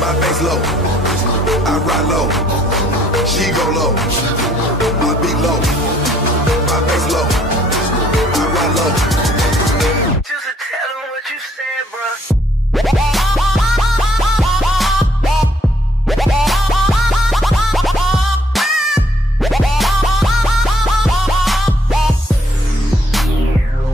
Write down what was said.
my bass low. I ride low. She go low. My beat low. My bass low. I ride low. Just to tell him what you said, bruh.